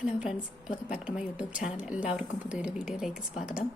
Hello friends welcome back to my YouTube channel എല്ലാവർക്കും പുതിയൊരു വീഡിയോയിലേക്ക് സ്വാഗതം.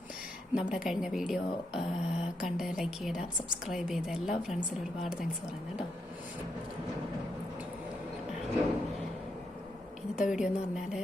നമ്മുടെ കഴിഞ്ഞ വീഡിയോ കണ്ട് ലൈക്ക് ചെയ്ത സബ്സ്ക്രൈബ് ചെയ്ത എല്ലാ ഫ്രണ്ട്സിനും ഒരുപാട് താങ്ക്സ് പറയുന്നു കേട്ടോ. ഇന്നത്തെ വീഡിയോ എന്ന് പറഞ്ഞാൽ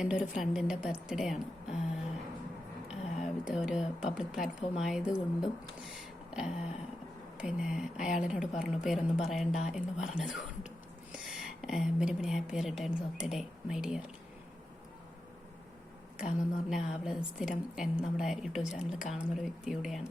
എന്റെ ഒരു ഫ്രണ്ടിന്റെ ബർത്ത്ഡേ ആണ്. ഇത് ഒരു പബ്ലിക് പ്ലാറ്റ്ഫോം ആയതുകൊണ്ടും പിന്നെ അയാളിനോട് പറഞ്ഞു പേരൊന്നും പറയണ്ട എന്ന് പറഞ്ഞതുകൊണ്ടും Minimini many happy returns of the day my dear കാരണം എന്ന് പറഞ്ഞാൽ അവൾ സ്ഥിരം നമ്മുടെ യൂട്യൂബ് ചാനൽ കാണുന്ന ഒരു വ്യക്തി കൂടിയാണ്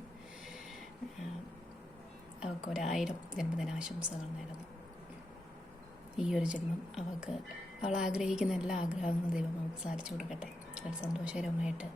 അവൾക്ക് ഒരായിരം ജന്മദിനാശംസകൾ നേരുന്നു ഈ ഒരു ജന്മം അവൾക്ക് അവൾ ആഗ്രഹിക്കുന്ന എല്ലാ ആഗ്രഹങ്ങളും ദൈവം സാധിച്ചു കൊടുക്കട്ടെ. ഒരു സന്തോഷകരമായിട്ട്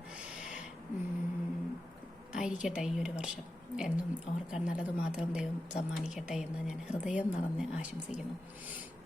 ആയിരിക്കട്ടെ ഈ ഒരു വർഷം. എന്നും ഓർക്കാൻ നല്ലത് മാത്രം ദൈവം സമ്മാനിക്കട്ടെ എന്ന് ഞാൻ ഹൃദയം നിറഞ്ഞ് ആശംസിക്കുന്നു.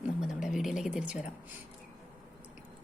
നമുക്ക് നമ്മുടെ വീഡിയോയിലേക്ക് തിരിച്ചു വരാം.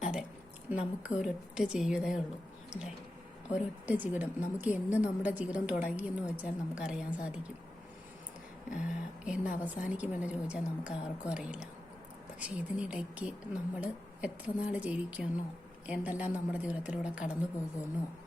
അതെ. നമുക്ക് ഒരൊറ്റ ജീവിതമേ ഉള്ളൂ അല്ലേ? ഒരൊറ്റ ജീവിതം. നമുക്ക് എന്ന് നമ്മുടെ ജീവിതം തുടങ്ങി എന്ന് വെച്ചാൽ നമുക്കറിയാൻ സാധിക്കും. എന്ന് അവസാനിക്കുമെന്ന് ചോദിച്ചാൽ നമുക്ക് ആർക്കും അറിയില്ല. പക്ഷേ ഇതിനിടയ്ക്ക് നമ്മൾ എത്ര നാൾ ജീവിക്കുമെന്നോ എന്തെല്ലാം നമ്മുടെ ജീവിതത്തിലൂടെ കടന്നു പോകുമെന്നോ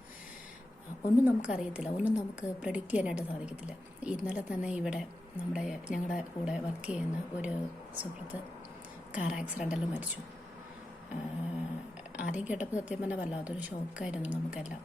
ഒന്നും നമുക്കറിയത്തില്ല. ഒന്നും നമുക്ക് പ്രഡിക്റ്റ് ചെയ്യാനായിട്ട് സാധിക്കത്തില്ല. ഇന്നലെ തന്നെ ഇവിടെ നമ്മുടെ ഞങ്ങളുടെ കൂടെ വർക്ക് ചെയ്യുന്ന ഒരു സുഹൃത്ത് കാർ ആക്സിഡന്റിൽ മരിച്ചു. ആദ്യം കേട്ടപ്പോൾ സത്യം പറഞ്ഞാൽ വല്ലാത്തൊരു ഷോക്കായിരുന്നു നമുക്കെല്ലാം.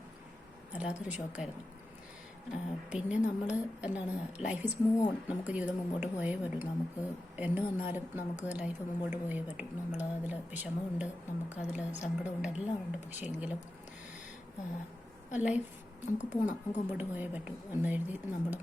വല്ലാത്തൊരു ഷോക്കായിരുന്നു. പിന്നെ നമ്മൾ എന്താണ് ലൈഫ് ഇസ് മൂവ് ഓൺ നമുക്ക് ജീവിതം മുമ്പോട്ട് പോയേ പറ്റൂ. നമുക്ക് എന്ന് വന്നാലും നമുക്ക് ലൈഫ് മുമ്പോട്ട് പോയേ പറ്റൂ. നമ്മൾ അതിൽ വിഷമമുണ്ട് നമുക്കതിൽ സങ്കടമുണ്ട് എല്ലാം ഉണ്ട്. പക്ഷേ എങ്കിലും ലൈഫ് നമുക്ക് പോകണം നമുക്ക് മുമ്പോട്ട് പോയേ പറ്റൂ എന്ന് എഴുതി നമ്മൾ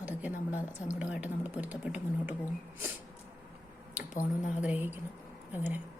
പതുക്കെ നമ്മൾ സങ്കടമായിട്ട് നമ്മൾ പൊരുത്തപ്പെട്ട് മുന്നോട്ട് പോകും. പോകണമെന്ന് ആഗ്രഹിക്കുന്നു. അങ്ങനെ.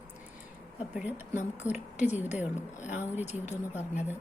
അപ്പോൾ നമുക്ക് ഒരൊറ്റ ജീവിതമേ ഉള്ളൂ. ആ ഒരു ജീവിതം എന്ന് പറഞ്ഞത്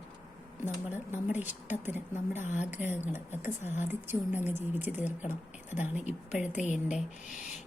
നമ്മൾ നമ്മുടെ ഇഷ്ടത്തിന് നമ്മുടെ ആഗ്രഹങ്ങൾ ഒക്കെ സാധിച്ചുകൊണ്ട് അങ്ങ് ജീവിച്ച് തീർക്കണം എന്നതാണ് ഇപ്പോഴത്തെ എന്റെ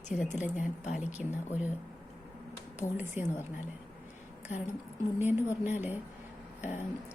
ജീവിതത്തിൽ ഞാൻ പാലിക്കുന്ന ഒരു പോളിസി എന്ന് പറഞ്ഞാൽ കാരണം മുന്നേ എന്ന് പറഞ്ഞാൽ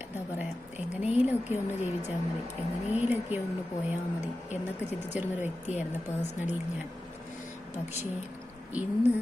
എന്താ പറയുക എങ്ങനെയൊക്കെ ഒന്ന് ജീവിച്ചാൽ മതി എങ്ങനെയൊക്കെ ഒന്ന് പോയാൽ മതി എന്നൊക്കെ ചിന്തിച്ചിരുന്നൊരു വ്യക്തിയായിരുന്നു പേഴ്സണലി ഞാൻ. പക്ഷേ ഇന്ന്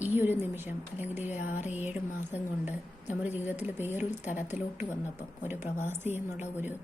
ഈ ഒരു നിമിഷം അല്ലെങ്കിൽ ഈ ആറ് ഏഴ് മാസം കൊണ്ട് നമ്മുടെ ജീവിതത്തിൽ വേറൊരു തലത്തിലോട്ട് വന്നപ്പം ഒരു പ്രവാസി എന്നുള്ള ഒരു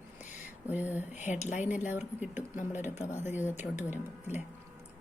ഒരു ഹെഡ്ലൈൻ എല്ലാവർക്കും കിട്ടും നമ്മളൊരു പ്രവാസ ജീവിതത്തിലോട്ട് വരുമ്പോൾ അല്ലേ?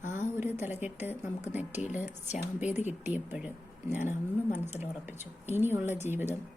ആ ഒരു തലക്കെട്ട് നമുക്ക് നെറ്റിയിൽ സ്റ്റാമ്പ് ചെയ്ത് കിട്ടിയപ്പോൾ ഞാൻ അന്ന് മനസ്സിൽ ഉറപ്പിച്ചു. ഇനിയുള്ള ജീവിതം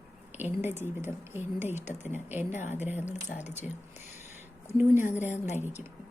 എന്റെ ജീവിതം എന്റെ ഇഷ്ടത്തിന് എന്റെ ആഗ്രഹങ്ങൾ സാധിച്ചു കുഞ്ഞു കുഞ്ഞു ആഗ്രഹങ്ങളായിരിക്കും.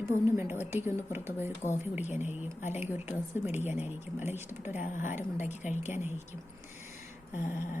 ഇപ്പോൾ ഒന്നും വേണ്ട. ഒറ്റയ്ക്കൊന്ന് പുറത്ത് പോയി ഒരു കോഫി കുടിക്കാനായിരിക്കും. അല്ലെങ്കിൽ ഒരു ഡ്രസ്സ് മേടിക്കാനായിരിക്കും. അല്ലെങ്കിൽ ഇഷ്ടപ്പെട്ട ഒരു ആഹാരം ഉണ്ടാക്കി കഴിക്കാനായിരിക്കും.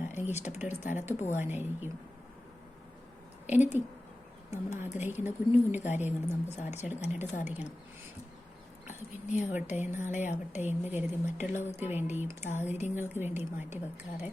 അല്ലെങ്കിൽ ഇഷ്ടപ്പെട്ട ഒരു സ്ഥലത്ത് പോകാനായിരിക്കും. എനിത്തിങ് നമ്മൾ ആഗ്രഹിക്കുന്ന കുഞ്ഞു കുഞ്ഞു കാര്യങ്ങൾ നമുക്ക് സാധിച്ചെടുക്കാനായിട്ട് സാധിക്കണം. അത് പിന്നെ ആവട്ടെ നാളെ ആവട്ടെ എന്ന് കരുതി മറ്റുള്ളവർക്ക് വേണ്ടിയും സാഹചര്യങ്ങൾക്ക് വേണ്ടിയും മാറ്റി വെക്കാതെ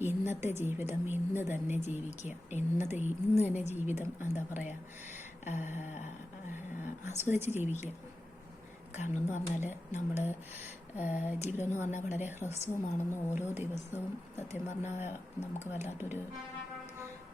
ഇന്നത്തെ ജീവിതം ഇന്ന് തന്നെ ജീവിക്കുക. ഇന്നത്തെ ഇന്ന് തന്നെ ജീവിതം എന്താ പറയുക ആസ്വദിച്ച് ജീവിക്കുക. കാരണം എന്ന് പറഞ്ഞാൽ നമ്മൾ ജീവിതം എന്ന് പറഞ്ഞാൽ വളരെ ഹ്രസ്വമാണെന്ന് ഓരോ ദിവസവും സത്യം പറഞ്ഞാൽ നമുക്ക് വല്ലാത്തൊരു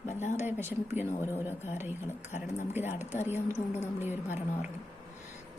വല്ലാതെ വിഷമിപ്പിക്കുന്ന ഓരോരോ കാര്യങ്ങൾ കാരണം നമുക്കിത് അടുത്തറിയാവുന്നതുകൊണ്ട് നമ്മൾ ഈ ഒരു മരണം അറിയും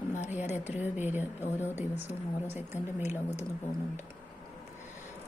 നമ്മളറിയാതെ എത്രയോ പേര് ഓരോ ദിവസവും ഓരോ സെക്കൻഡും ഈ ലോകത്തു നിന്ന് പോകുന്നുണ്ട്.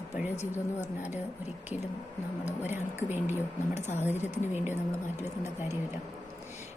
അപ്പോഴേ ജീവിതം എന്ന് പറഞ്ഞാൽ ഒരിക്കലും നമ്മൾ ഒരാൾക്ക് വേണ്ടിയോ നമ്മുടെ സാഹചര്യത്തിന് വേണ്ടിയോ നമ്മൾ മാറ്റിവെക്കേണ്ട കാര്യമില്ല.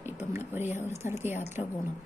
ഇപ്പം ഒരു ഒരു സ്ഥലത്ത് യാത്ര പോകണം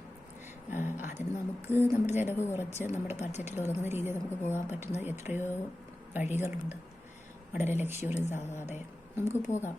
അതിന് നമുക്ക് നമ്മുടെ ചിലവ് കുറച്ച് നമ്മുടെ ബഡ്ജറ്റിൽ ഒതുങ്ങുന്ന രീതിയിൽ നമുക്ക് പോകാൻ പറ്റുന്ന എത്രയോ വഴികളുണ്ട്. വളരെ ലക്ഷ്യൂറിയസ് ആകാതെ നമുക്ക് പോകാം.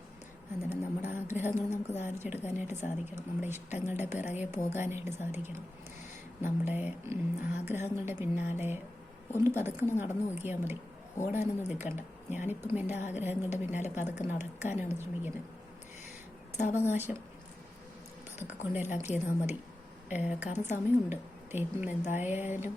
അന്നേരം നമ്മുടെ ആഗ്രഹങ്ങൾ നമുക്ക് സാധിച്ചെടുക്കാനായിട്ട് സാധിക്കണം. നമ്മുടെ ഇഷ്ടങ്ങളുടെ പിറകെ പോകാനായിട്ട് സാധിക്കണം. നമ്മുടെ ആഗ്രഹങ്ങളുടെ പിന്നാലെ ഒന്ന് പതുക്കെ നടന്നു നോക്കിയാൽ മതി. ഓടാനൊന്നും നിൽക്കണ്ട. ഞാനിപ്പം എന്റെ ആഗ്രഹങ്ങളുടെ പിന്നാലെ പതുക്കെ നടക്കാനാണ് ശ്രമിക്കുന്നത്. സാവകാശം. പതുക്കെ കൊണ്ട് എല്ലാം ചെയ്താൽ മതി. കാരണം സമയമുണ്ട്. ദൈവം എന്തായാലും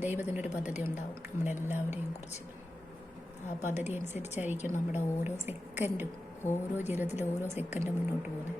ദൈവത്തിനൊരു പദ്ധതി ഉണ്ടാവും. നമ്മളെല്ലാവരെയും കുറിച്ച്. ആ പദ്ധതി അനുസരിച്ചായിരിക്കും നമ്മുടെ ഓരോ സെക്കൻഡും ഓരോ ജീവിതത്തിലും ഓരോ സെക്കൻഡും മുന്നോട്ട് പോകുന്നത്.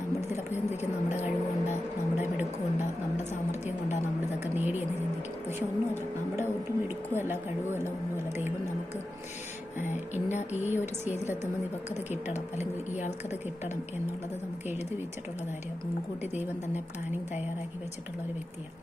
നമ്മൾ ചിലപ്പോൾ ചിന്തിക്കും നമ്മുടെ കഴിവുകൊണ്ട് നമ്മുടെ മിടുക്കുകൊണ്ടാ നമ്മുടെ സാമർഥ്യം കൊണ്ടാ നമ്മളിതൊക്കെ നേടിയെന്ന് ചിന്തിക്കും. പക്ഷെ ഒന്നുമല്ല നമ്മുടെ ഒട്ടും മിടുക്കുമല്ല കഴിവുമല്ല ഒന്നുമല്ല. ദൈവം നമുക്ക് ഇന്ന ഈ ഒരു സ്റ്റേജിലെത്തുമ്പോൾ ഇവക്കത് കിട്ടണം. അല്ലെങ്കിൽ ഇയാൾക്കത് കിട്ടണം എന്നുള്ളത് നമുക്ക് എഴുതി വെച്ചിട്ടുള്ള കാര്യമാണ് മുൻകൂട്ടി ദൈവം തന്നെ പ്ലാനിങ് തയ്യാറാക്കി വെച്ചിട്ടുള്ള ഒരു വ്യക്തിയാണ്.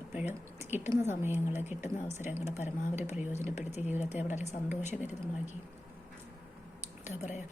അപ്പോൾ കിട്ടുന്ന സമയങ്ങൾ കിട്ടുന്ന അവസരങ്ങൾ പരമാവധി പ്രയോജനപ്പെടുത്തി ജീവിതത്തെ വളരെ സന്തോഷകരിതമാക്കി എന്താ പറയുക?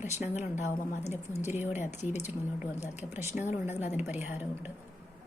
പ്രശ്നങ്ങളുണ്ടാവുമ്പം അതിന്റെ പുഞ്ചിരിയോടെ അതിജീവിച്ച് മുന്നോട്ട് പോകാൻ സാധിക്കും പ്രശ്നങ്ങളുണ്ടെങ്കിൽ അതിന് പരിഹാരമുണ്ട്.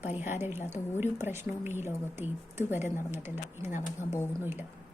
പരിഹാരമില്ലാത്ത ഒരു പ്രശ്നവും ഈ ലോകത്ത് ഇതുവരെ നടന്നിട്ടില്ല. ഇനി നടക്കാൻ പോകുന്നുമില്ല.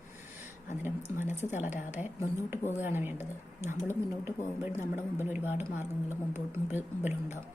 അതിന് മനസ്സ് തളരാതെ മുന്നോട്ട് പോവുകയാണ് വേണ്ടത്. നമ്മൾ മുന്നോട്ട് പോകുമ്പോൾ നമ്മുടെ മുമ്പിൽ ഒരുപാട് മാർഗങ്ങൾ മുമ്പോട്ട് മുമ്പിൽ മുമ്പിലുണ്ടാവും.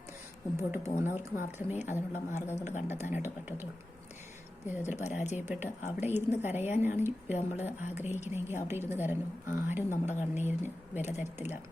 മുമ്പോട്ട് പോകുന്നവർക്ക് മാത്രമേ അതിനുള്ള മാർഗങ്ങൾ കണ്ടെത്താനായിട്ട് പറ്റത്തുള്ളൂ. ജീവിതത്തിൽ പരാജയപ്പെട്ട് അവിടെ ഇരുന്ന് കരയാനാണ് നമ്മൾ ആഗ്രഹിക്കണമെങ്കിൽ അവിടെ ഇരുന്ന് കരഞ്ഞു. ആരും നമ്മുടെ കണ്ണീരിന് വില തരത്തില്ല.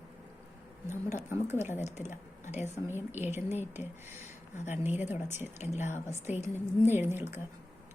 നമ്മുടെ നമുക്ക് വില തരത്തില്ല. അതേസമയം എഴുന്നേറ്റ് ആ കണ്ണീര് തുടച്ച് അല്ലെങ്കിൽ ആ അവസ്ഥയിൽ നിന്ന് എഴുന്നേൽക്കുക.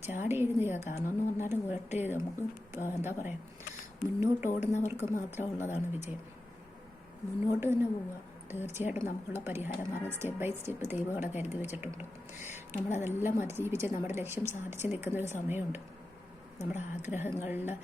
ചാടി എഴുന്നേൽക്കുക കാരണം എന്ന് പറഞ്ഞാൽ ഉരട്ടി നമുക്ക് എന്താ പറയുക മുന്നോട്ട് ഓടുന്നവർക്ക് മാത്രമുള്ളതാണ് വിജയം. മുന്നോട്ട് തന്നെ പോവുക. തീർച്ചയായിട്ടും നമുക്കുള്ള പരിഹാരം മാർഗം സ്റ്റെപ്പ് ബൈ സ്റ്റെപ്പ് ദൈവം അവിടെ കരുതി വെച്ചിട്ടുണ്ട്. നമ്മളതെല്ലാം അതിജീവിച്ച് നമ്മുടെ ലക്ഷ്യം സാധിച്ച് നിൽക്കുന്ന ഒരു സമയമുണ്ട്. നമ്മുടെ ആഗ്രഹങ്ങളുടെ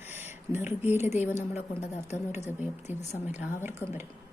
നെറുകയിൽ ദൈവം നമ്മളെ കൊണ്ട് നടത്തുന്ന ഒരു ദിവ- ദിവസം എല്ലാവർക്കും വരും.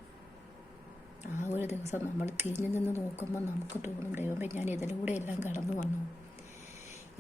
ആ ഒരു ദിവസം നമ്മൾ തിരിഞ്ഞു നിന്ന് നോക്കുമ്പോൾ നമുക്ക് തോന്നും ദൈവമേ ഞാൻ ഇതിലൂടെ എല്ലാം കടന്നു വന്നു.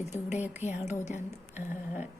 ഇതിലൂടെയൊക്കെയാണോ ഞാൻ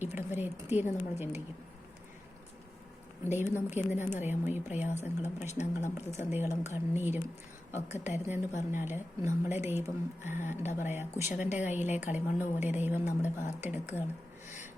ഇവിടം വരെ എത്തിയെന്ന് നമ്മൾ ചിന്തിക്കും. ദൈവം നമുക്ക് എന്തിനാണെന്നറിയാമോ ഈ പ്രയാസങ്ങളും പ്രശ്നങ്ങളും പ്രതിസന്ധികളും കണ്ണീരും ഒക്കെ തരുന്നതെന്ന് പറഞ്ഞാൽ നമ്മളെ ദൈവം എന്താ പറയുക കുശവന്റെ കയ്യിലെ കളിമണ്ണ് പോലെ ദൈവം നമ്മളെ വാർത്തെടുക്കുകയാണ്.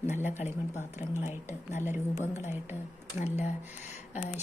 നല്ല കളിമൺ പാത്രങ്ങളായിട്ട് നല്ല രൂപങ്ങളായിട്ട് നല്ല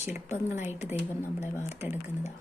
ശില്പങ്ങളായിട്ട് ദൈവം നമ്മളെ വാർത്തെടുക്കുന്നതാണ്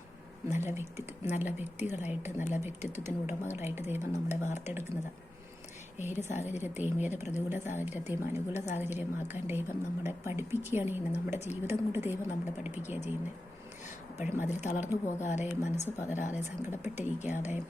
നല്ല വ്യക്തി നല്ല വ്യക്തികളായിട്ട് നല്ല വ്യക്തിത്വത്തിന് ഉടമകളായിട്ട് ദൈവം നമ്മളെ വാർത്തെടുക്കുന്നതാണ് ഏത് സാഹചര്യത്തെയും ഏത് പ്രതികൂല സാഹചര്യത്തെയും അനുകൂല സാഹചര്യമാക്കാൻ ദൈവം നമ്മളെ പഠിപ്പിക്കുകയാണ് ചെയ്യുന്നത്. നമ്മുടെ ജീവിതം കൊണ്ട് ദൈവം നമ്മളെ പഠിപ്പിക്കുകയാണ് ചെയ്യുന്നത്. അപ്പോഴും അതിൽ തളർന്നു പോകാതെ മനസ്സ് പതരാതെ സങ്കടപ്പെട്ടിരിക്കാതെ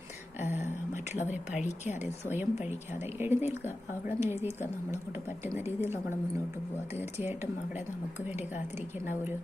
മറ്റുള്ളവരെ പഴിക്കാതെ സ്വയം പഴിക്കാതെ എഴുന്നേൽക്കുക. അവിടെ നിന്ന് എഴുതിയേക്കുക നമ്മളെ കൊണ്ട് പറ്റുന്ന രീതിയിൽ നമ്മൾ മുന്നോട്ട് പോവുക. തീർച്ചയായിട്ടും അവിടെ നമുക്ക് വേണ്ടി കാത്തിരിക്കുന്ന ഒരു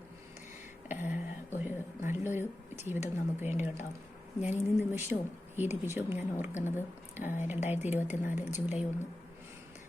ഒരു നല്ലൊരു ജീവിതം നമുക്ക് വേണ്ടി ഉണ്ടാവും. ഞാൻ ഇനി നിമിഷവും ഈ നിമിഷവും ഞാൻ ഓർക്കുന്നത് രണ്ടായിരത്തി ഇരുപത്തി നാല് ജൂലൈ ഒന്ന്.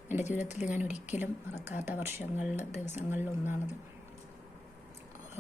എന്റെ ജീവിതത്തിൽ ഞാൻ ഒരിക്കലും മറക്കാത്ത വർഷങ്ങളിൽ ദിവസങ്ങളിൽ ഒന്നാണത്.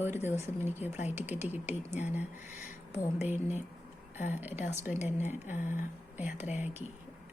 ഒരു ദിവസം എനിക്ക് ഫ്ലൈറ്റ് ടിക്കറ്റ് കിട്ടി. ഞാൻ ബോംബെയിന് എന്റെ ഹസ്ബൻഡ് എന്നെ യാത്രയാക്കി.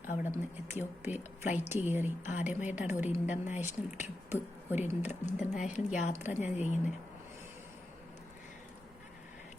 അവിടെ നിന്ന് എത്തിയോപ്യ ഫ്ലൈറ്റ് കയറി. ആദ്യമായിട്ടാണ് ഒരു ഇന്റർനാഷണൽ ട്രിപ്പ് ഒരു ഇന്റർ ഇന്റർനാഷണൽ യാത്ര ഞാൻ ചെയ്യുന്നത്.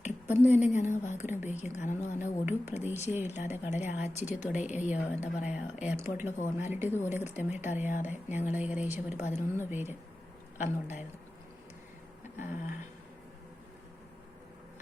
ട്രിപ്പെന്ന് തന്നെ ഞാൻ ആ വാക്കിന് ഉപയോഗിക്കും. കാരണം എന്ന് പറഞ്ഞാൽ ഒരു പ്രതീക്ഷയും ഇല്ലാതെ വളരെ ആശ്ചര്യത്തോടെ എന്താ പറയുക എയർപോർട്ടിലെ ഫോർമാലിറ്റീസ് പോലെ കൃത്യമായിട്ട് അറിയാതെ ഞങ്ങൾ ഏകദേശം ഒരു പതിനൊന്ന് പേര് അന്നുണ്ടായിരുന്നു.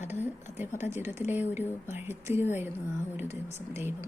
അത് സത്യം പറഞ്ഞാൽ ജീവിതത്തിലെ ഒരു വഴിത്തിരിവായിരുന്നു ആ ഒരു ദിവസം ദൈവം.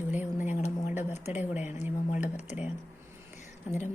ജൂലൈ ഒന്ന് ഞങ്ങളുടെ മോളുടെ ബർത്ത്ഡേ കൂടെയാണ് ഞമ്മ മോളുടെ ബർത്ത്ഡേ ആണ്. അന്നേരം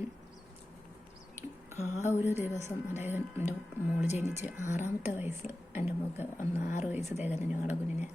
ആ ഒരു ദിവസം അതായത് എന്റെ മോൾ ജനിച്ച് ആറാമത്തെ വയസ്സ് എന്റെ മോൾക്ക് അന്ന് ആറ് വയസ്സ് തികഞ്ഞു ഞങ്ങളുടെ കുഞ്ഞിനെ.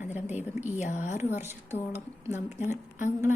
അന്നേരം ദൈവം ഈ ആറ് വർഷത്തോളം നം ഞാൻ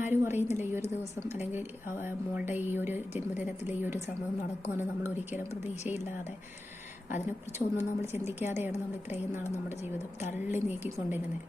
ആരും അറിയുന്നില്ല ഈ ഒരു ദിവസം അല്ലെങ്കിൽ മോളുടെ ഈ ഒരു ജന്മദിനത്തിൽ ഈ ഒരു സംഭവം നടക്കുമെന്ന് നമ്മൾ ഒരിക്കലും പ്രതീക്ഷയില്ലാതെ അതിനെക്കുറിച്ചൊന്നും നമ്മൾ ചിന്തിക്കാതെയാണ് നമ്മൾ ഇത്രയും നാൾ നമ്മുടെ ജീവിതം തള്ളി നീക്കിക്കൊണ്ടിരുന്നത്.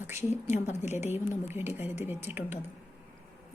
പക്ഷേ ഞാൻ പറഞ്ഞില്ലേ ദൈവം നമുക്ക് വേണ്ടി കരുതി വെച്ചിട്ടുണ്ടത്.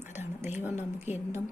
അതാണ്. ദൈവം നമുക്ക് എന്തും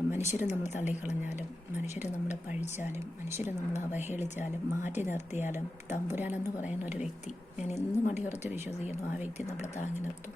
മനുഷ്യർ നമ്മൾ തള്ളിക്കളഞ്ഞാലും മനുഷ്യർ നമ്മളെ പഴിച്ചാലും മനുഷ്യർ നമ്മൾ അവഹേളിച്ചാലും മാറ്റി നിർത്തിയാലും തമ്പുരാൻ എന്ന് പറയുന്ന ഒരു വ്യക്തി ഞാൻ എന്നും അടിയുറച്ച് വിശ്വസിക്കുന്നു ആ വ്യക്തി നമ്മളെ താങ്ങി നിർത്തും.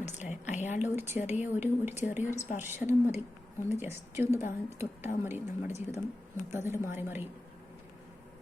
മനസ്സിലായി? അയാളുടെ ഒരു ചെറിയ ഒരു ഒരു ചെറിയൊരു സ്പർശനം മതി. ഒന്ന് ജസ്റ്റ് ഒന്ന് താ തൊട്ടാൽ മതി. നമ്മുടെ ജീവിതം മൊത്തത്തിൽ മാറി മാറി.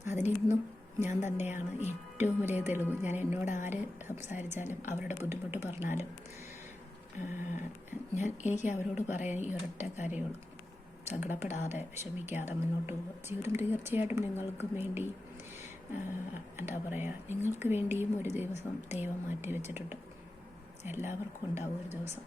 അതിനിന്നും ഞാൻ തന്നെയാണ് ഏറ്റവും വലിയ തെളിവ്. ഞാൻ എന്നോട് ആര് സംസാരിച്ചാലും അവരുടെ ബുദ്ധിമുട്ട് പറഞ്ഞാലും ഞാൻ എനിക്ക് അവരോട് പറയാൻ ഈ ഒരൊറ്റ കാര്യമുള്ളൂ സങ്കടപ്പെടാതെ വിഷമിക്കാതെ മുന്നോട്ട് പോകുക ജീവിതം തീർച്ചയായിട്ടും നിങ്ങൾക്കും വേണ്ടി എന്താ പറയുക നിങ്ങൾക്ക് വേണ്ടിയും ഒരു ദിവസം ദൈവം മാറ്റി വെച്ചിട്ടുണ്ട്. എല്ലാവർക്കും ഉണ്ടാവും ഒരു ദിവസം.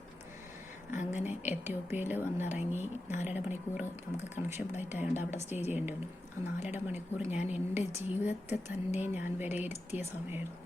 അങ്ങനെ എത്യോപ്യയിൽ വന്നിറങ്ങി നാലര മണിക്കൂർ നമുക്ക് കണക്ഷൻ ഫ്ലൈറ്റ് ആയതുകൊണ്ട് അവിടെ സ്റ്റേ ചെയ്യേണ്ടി വന്നു. ആ നാലര മണിക്കൂർ ഞാൻ എന്റെ ജീവിതത്തെ തന്നെ ഞാൻ വിലയിരുത്തിയ സമയമായിരുന്നു.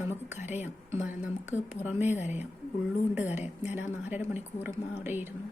നമുക്ക് കരയാം. നമുക്ക് പുറമേ കരയാം. ഉള്ളുകൊണ്ട് കരയാം. ഞാൻ ആ നാലര മണിക്കൂറും അവിടെ ഇരുന്നു.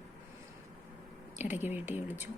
ഇടയ്ക്ക് വീട്ടിൽ വിളിച്ചു.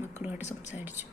മക്കളുമായിട്ട് സംസാരിച്ചു.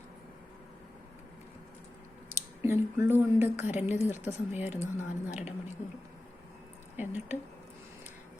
ഞാൻ ഉള്ളുകൊണ്ട് കരഞ്ഞു തീർത്ത സമയമായിരുന്നു ആ നാല് നാലര മണിക്കൂർ. എന്നിട്ട്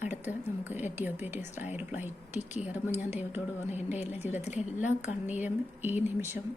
അടുത്ത് നമുക്ക് എത്യോപ്യ ടു ഇസ്രായേൽ ഫ്ലൈറ്റിൽ കയറുമ്പോൾ ഞാൻ ദൈവത്തോട് പറഞ്ഞു എന്റെ എല്ലാ ജീവിതത്തിലെ എല്ലാ കണ്ണീരും ഈ നിമിഷം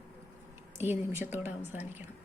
ഈ നിമിഷത്തോടെ അവസാനിക്കണം.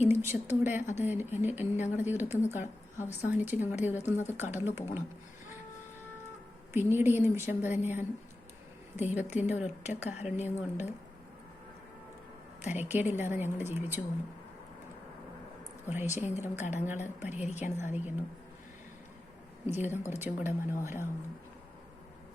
ഈ നിമിഷത്തോടെ അത് ഞങ്ങളുടെ ജീവിതത്തിൽ നിന്ന് അവസാനിച്ച് ഞങ്ങളുടെ ജീവിതത്തിൽ നിന്ന് അത് കടന്നു പോകണം പിന്നീട് ഈ നിമിഷം വരെ ഞാൻ ദൈവത്തിന്റെ ഒരൊറ്റ കാരുണ്യം കൊണ്ട് തരക്കേടില്ലാതെ ഞങ്ങൾ ജീവിച്ചു പോന്നു. കുറേശ്ശെയെങ്കിലും കടങ്ങൾ പരിഹരിക്കാൻ സാധിക്കുന്നു. ജീവിതം കുറച്ചും കൂടെ മനോഹരമാകുന്നു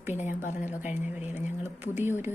പിന്നെ ഞാൻ പറഞ്ഞല്ലോ കഴിഞ്ഞ വീഡിയോയിൽ ഞങ്ങൾ പുതിയൊരു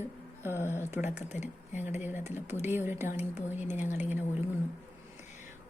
തുടക്കത്തിന് ഞങ്ങളുടെ ജീവിതത്തിൽ പുതിയൊരു ടേണിംഗ് പോയിന്റിന് ഞങ്ങളിങ്ങനെ ഒരുങ്ങുന്നു.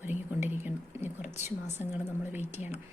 ഒരുങ്ങിക്കൊണ്ടിരിക്കുന്നു ഇനി കുറച്ച് മാസങ്ങൾ നമ്മൾ വെയിറ്റ് ചെയ്യണം.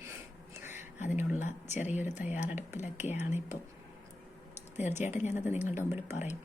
അതിനുള്ള ചെറിയൊരു തയ്യാറെടുപ്പിലൊക്കെയാണ് ഇപ്പം. തീർച്ചയായിട്ടും ഞാനത് നിങ്ങളുടെ മുമ്പിൽ പറയും.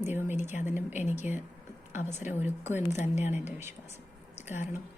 ദൈവം എനിക്ക് അതിനും എനിക്ക് അവസരം ഒരുക്കും എന്ന് തന്നെയാണ് എന്റെ വിശ്വാസം. കാരണം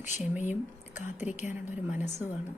ക്ഷമയും കാത്തിരിക്കാനുള്ള ഒരു മനസ്സുമാണ്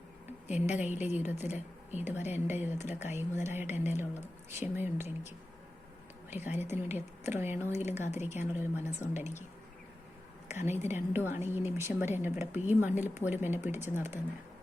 എന്റെ കയ്യിലെ ജീവിതത്തിൽ ഇതുവരെ എന്റെ ജീവിതത്തിൽ കൈമുതലായിട്ട് എന്റെ കയ്യിലുള്ളത്. ക്ഷമയുണ്ട് എനിക്ക്. ഒരു കാര്യത്തിന് വേണ്ടി എത്ര വേണമെങ്കിലും കാത്തിരിക്കാനുള്ള ഒരു മനസ്സുണ്ട് എനിക്ക്. കാരണം ഇത് രണ്ടുമാണ് ഈ നിമിഷം വരെ എന്നെ ഇവിടെ ഈ മണ്ണിൽ പോലും എന്നെ പിടിച്ചു നിർത്തുന്നത്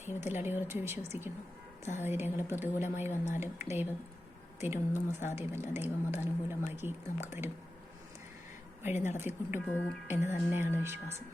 ദൈവത്തിൽ അടിയുറച്ച് വിശ്വസിക്കുന്നു. സാഹചര്യങ്ങൾ പ്രതികൂലമായി വന്നാലും ദൈവത്തിനൊന്നും അസാധ്യമല്ല. ദൈവം അത് അനുകൂലമാക്കി നമുക്ക് തരും. വഴി നടത്തി കൊണ്ടുപോകും എന്ന് തന്നെയാണ് വിശ്വാസം.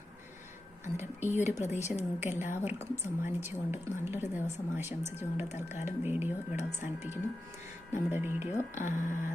അന്നേരം ഈ ഒരു പ്രതീക്ഷ നിങ്ങൾക്ക് എല്ലാവർക്കും സമ്മാനിച്ചുകൊണ്ട് നല്ലൊരു ദിവസം ആശംസിച്ചുകൊണ്ട് തൽക്കാലം വീഡിയോ ഇവിടെ അവസാനിപ്പിക്കുന്നു. നമ്മുടെ വീഡിയോ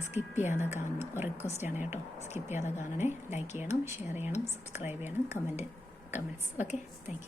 സ്കിപ്പ് ചെയ്യാതെ കാണണം റിക്വസ്റ്റ് ആണ് കേട്ടോ. സ്കിപ്പ് ചെയ്യാതെ കാണണേ ലൈക്ക് ചെയ്യണം ഷെയർ ചെയ്യണം സബ്സ്ക്രൈബ് ചെയ്യണം കമന്റ് കമന്റ്സ് ഓക്കെ താങ്ക്